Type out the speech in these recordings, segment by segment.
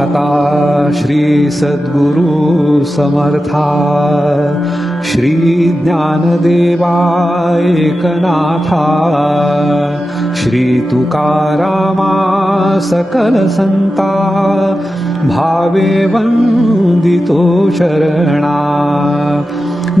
दाता श्री सद्गुरु समर्था। श्री ज्ञानदेवा एकनाथा। श्री तुकारामा सकल संता। भावे वन्दितो शरणा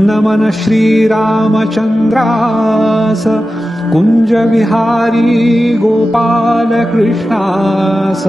नमन श्रीरामचन्द्रास कुञ्जविहारी गोपालकृष्णास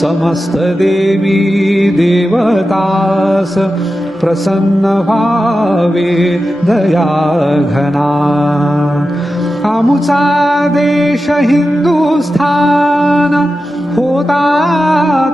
समस्तदेवी देवतास प्रसन्नभावे दयाघना। आमुचा देश हिन्दुस्थान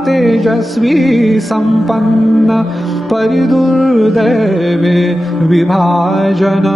तेजस्वी सम्पन्न परिदुर्दैवे विभाजन।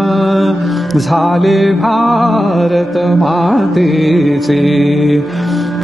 झाले भारत मातेचे।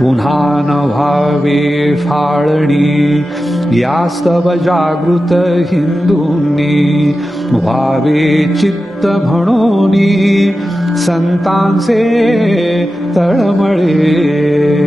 पुन्हा न व्हावे फाळणी। यास्तव जागृत हिंदूंनी। व्हावे चित्त म्हणोनी। संतांचे तळमळे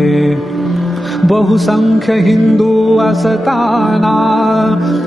बहुसंख्य हिंदू असताना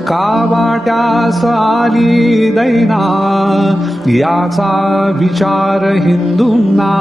का वाट्यास आली दैना याचा विचार हिंदूंना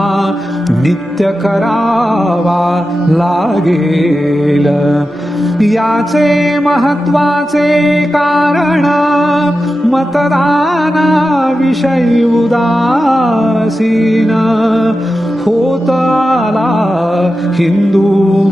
नित्य करावा लागेल. याचे महत्त्वाचे कारण मतदानाविषयी उदासीन. होताला हिंदू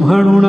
म्हणून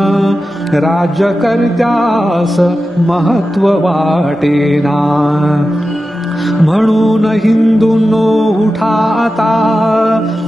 आता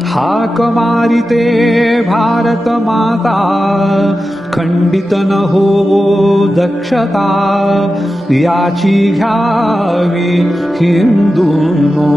हाक मारिते भारत माता। खंडित न होवो दक्षता याची घ्यावी हिंदूंनो।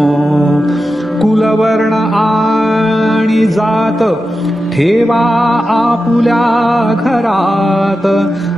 कुलवर्ण आणि जात ठेवा आपुल्या घरात.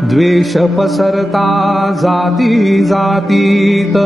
द्वेष पसरता जाती जातीत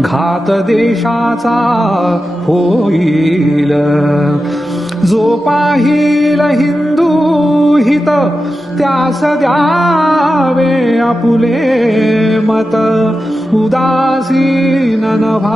घात देशाचा होईल. जो पाहिल हिंदू हित त्यास द्यावे आपुले मत. उदासीन नभा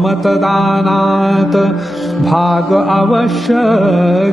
मतदानात भाग अवश्य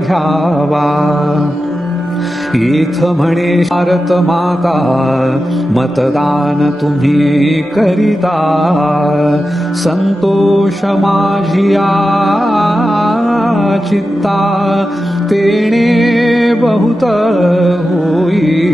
घ्यावा. इथ म्हणे भारत माता मतदान तुम्ही करिता. संतोष माझिया चित्ता तेणे बहुत होई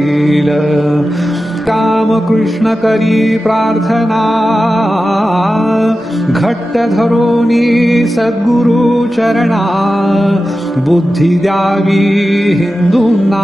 कृष्ण प्रार्थना। घट्ट धरोनी सद्गुरु चरणा। बुद्धी द्यावी हिंदूंना।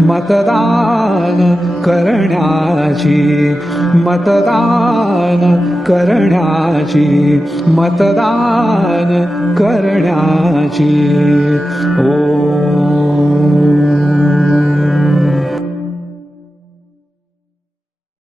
मतदान करण्याची। मतदान करण्याची। मतदान करण्याची। ओ